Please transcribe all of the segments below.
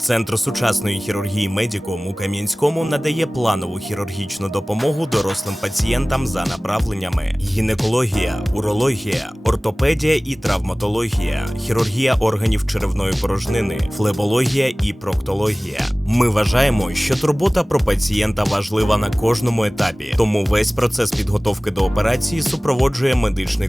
Центр сучасної хірургії Медікум у Кам'янському надає планову хірургічну допомогу дорослим пацієнтам за направленнями: гінекологія, урологія, ортопедія і травматологія, хірургія органів черевної порожнини, флебологія і проктологія. Ми вважаємо, що турбота про пацієнта важлива на кожному етапі, тому весь процес підготовки до операції супроводжує медичний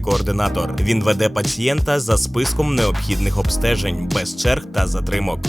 координатор. Він веде пацієнта за списком необхідних обстежень без черг та затримок.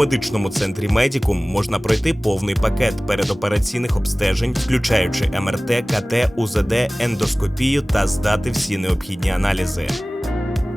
Медичному центрі Медікум можна пройти повний пакет передопераційних обстежень, включаючи МРТ, КТ, УЗД, ендоскопію та здати всі необхідні аналізи.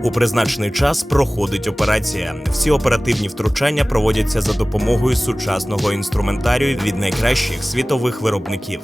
У призначений час проходить операція. Всі оперативні втручання проводяться за допомогою сучасного інструментарію від найкращих світових виробників.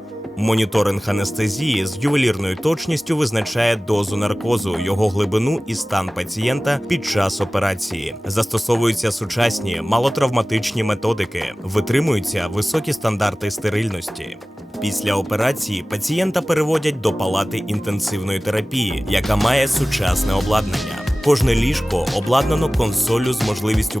Моніторинг анестезії з ювелірною точністю визначає дозу наркозу, його глибину і стан пацієнта під час операції. Застосовуються сучасні малотравматичні методики, витримуються високі стандарти стерильності. Після операції пацієнта переводять до палати інтенсивної терапії, яка має сучасне обладнання. Кожне ліжко обладнано консолью з можливістю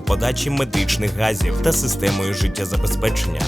подачі медичних газів та системою життєзабезпечення.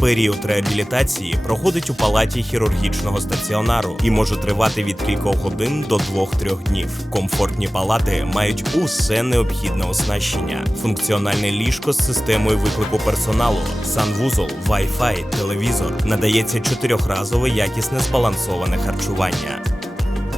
Період реабілітації проходить у палаті хірургічного стаціонару і може тривати від кількох годин до 2-3 днів. Комфортні палати мають усе необхідне оснащення: функціональне ліжко з системою виклику персоналу, санвузол, Wi-Fi, телевізор, надається чотирьохразове якісне збалансоване харчування.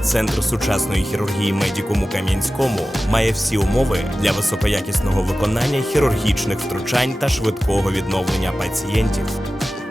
Центр сучасної хірургії Медікум у Кам'янському має всі умови для високоякісного виконання хірургічних втручань та швидкого відновлення пацієнтів.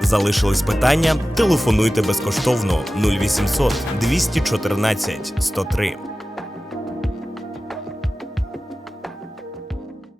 Залишились питання? Телефонуйте безкоштовно 0800 214 103.